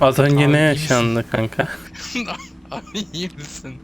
Az önce ne yaşandı kanka? Abi iyi misin?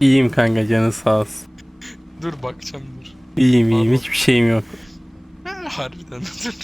İyiyim kanka canı sağ olsun. Dur bakacağım dur. İyiyim iyiyim hiçbir şeyim yok. Ha, harbiden dur.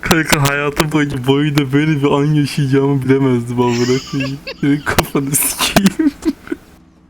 Kanka hayatım boyunca boyunda böyle bir an yaşayacağımı bilemezdim amına koyayım. Senin kafanı sikeyim.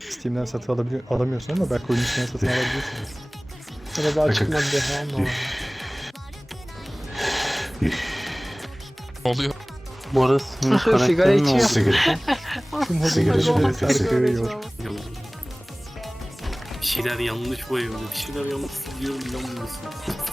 Steam'den satın alabiliyor, alamıyorsun ama belki oyun içinden satın alabiliyorsunuz. Ya da daha çıkmadı Ne oluyor? Boras'ın Sigara karakteri ne oldu? içiyor. Sigara. Sigara içiyor. arkaya yiyor. Bir şeyler yanlış bu evde. Bir şeyler yanlış diyorum inanmıyorsun.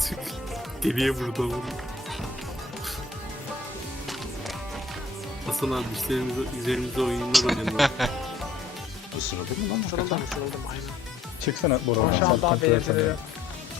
Deliye burada bunu. Hasan abi üstlerimize, üzerimize oyunlar oynuyorlar. Isırıldı mı lan? Isırıldım ısırıldım aynen. Çıksana Bora. Ama şu an daha yok.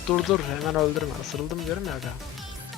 Dur dur hemen öldürme. Isırıldım diyorum ya aga.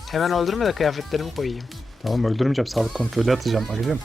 Hemen öldürme de kıyafetlerimi koyayım. Tamam öldürmeyeceğim. Sağlık kontrolü atacağım. Agacım.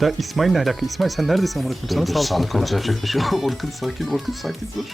Da İsmail ne alaka? İsmail sen neredesin amına koyayım? Dur Sana dur sağlık sağlık kontrolü yapacak bir şey yok. Orkun sakin, Orkun sakin dur.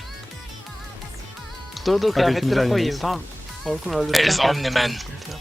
Dur dur aynı koyayım yayındayız. tamam. Orkun omniman. sıkıntı yok.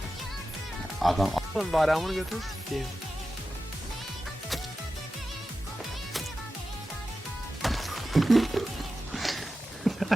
Adam Oğlum bari amını götür diyeyim.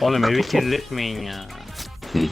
Oğlum evi kirletmeyin ya.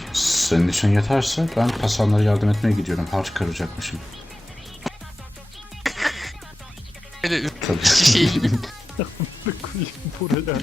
Senin için yeterse ben Hasanlara yardım etmeye gidiyorum. Harç karacakmışım. Böyle Tabii. şey buraya.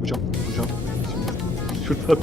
Hocam, hocam. Şuradan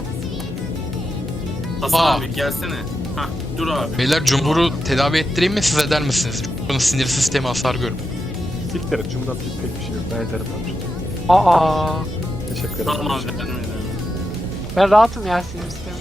Hasan Aa. abi gelsene. Hah dur abi. Beyler Cumhur'u tedavi ettireyim mi siz eder misiniz? Cumhur'un sinir sistemi hasar görür. siktir et. Cumhur'dan pek, pek bir şey yok. Ben ederim abi. Aa, Teşekkür ederim. Tamam abi. ben rahatım ya sinir sistemim.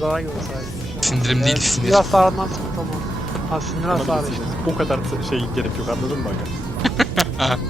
Zarar gibi sadece. Sindirim değil sinir. Sinir hasarından sıkıntı olmaz. Ha sinir Bana hasarı işte. O kadar şey gerek yok anladın mı aga?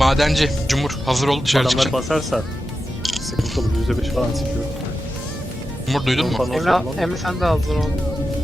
Madenci Cumhur hazır ol dışarı Adamlar çıkacaksın. basarsa sıkıntı olur. %5 falan sikiyor. Cumhur duydun mu? Emre. Emre sen de hazır ol.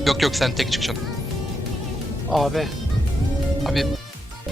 Yok yok sen tek çıkacaksın. Abi. Abi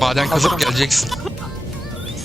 maden kazıp geleceksin.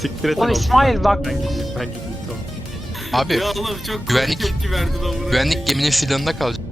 Siktir et. Oğlum. İsmail bak. Ben gideyim, ben gideyim tamam. Abi Ya oğlum çok Güvenlik- komik tepki verdin amına. güvenlik geminin silahında kalacak.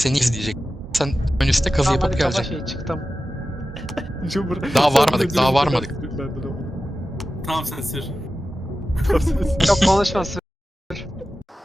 Seni izleyecek. Sen ön üstte kazı Tamam yapıp hadi kapa geleceksin. şey çıktım. Cumhur. Daha varmadık, daha varmadık. Tamam sen sür. Çok konuşma sür.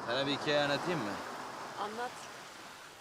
Sana bir hikaye anlatayım mı? Anlat.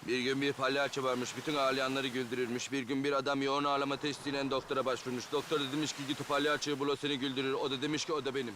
Bir gün bir palyaço varmış, bütün ağlayanları güldürürmüş. Bir gün bir adam yoğun ağlama testiyle doktora başvurmuş. Doktor da demiş ki git o palyaçoyu bul o seni güldürür. O da demiş ki o da benim.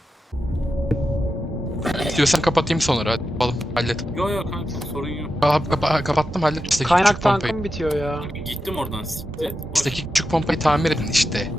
İstiyorsan kapatayım sonra hadi yapalım hallet. Yo yo kanka sorun yok. Kapa- kapa- kapattım hallet. Üstteki Kaynak küçük pompayı. tankım bitiyor ya. Gittim oradan siktir et. Boş. Küçük pompayı tamir edin işte.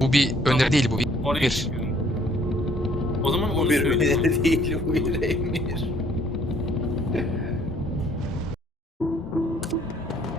Bu bir öneri değil bu bir. Oraya bir. çıkıyorum. O zaman onu Bu bir söyle. öneri değil, bu bir emir.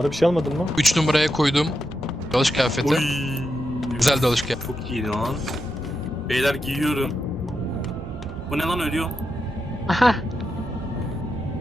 Bana bir şey almadın mı? 3 numaraya koyduğum dalış kıyafeti. Oy. Güzel dalış kıyafeti. Çok iyi lan. Beyler giyiyorum. Bu ne lan ölüyorum. Aha.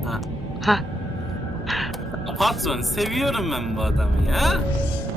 Ha. Ha. Patron seviyorum ben bu adamı ya.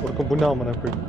Orkun bu ne amına koyayım?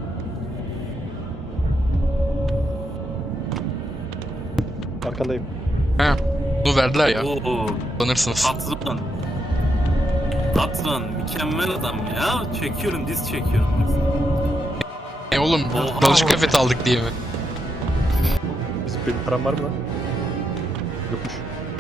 Arkandayım. He. Bunu verdiler ya. Oo. Sanırsınız. Patron. Patron mükemmel adam ya. Çekiyorum diz çekiyorum. E oğlum Oha. dalış kıyafeti aldık diye mi? Bizim benim param var mı lan? Yokmuş.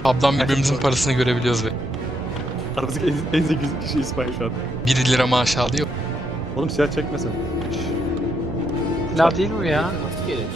Ablam birbirimizin parasını görebiliyoruz ve Aramızdaki en, en zengin kişi İsmail şu an. 1 lira maaş alıyor. Oğlum silah çekmesin. Silah değil mi ya? Nasıl gerekiyor?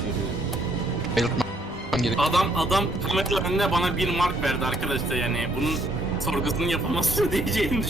Bayıltmam gerek. Adam adam kamera önüne bana bir mark verdi arkadaşlar yani bunun sorgusunu yapamazsın diyeceğini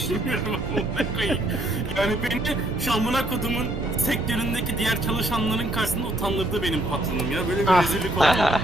koyayım. yani beni şu amına kodumun sektöründeki diğer çalışanların karşısında utandırdı benim patronum ya. Böyle bir Ah. rezillik olmadı.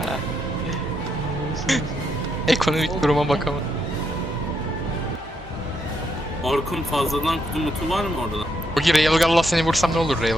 Ekonomik duruma bakalım. Orkun fazladan kutu mutu var mı orada? Bugün Railgall'la seni vursam ne olur Rail?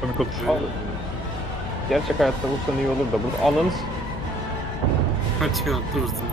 Komik olur. Gerçek hayatta vursan iyi olur da bunu ananız Kaç kağıt durursun.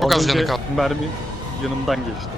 Çok az canı kaldı. Mermi yanımdan geçti.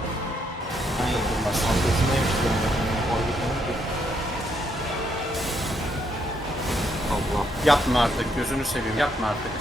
Ben bak arkasındaymış. Allah. Yapma artık gözünü seveyim yapma artık.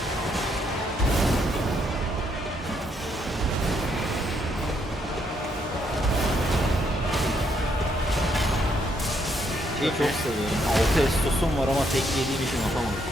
Şeyi çok seviyorum. 6 estosun var ama tek yediğim için atamadım.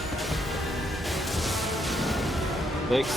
Vex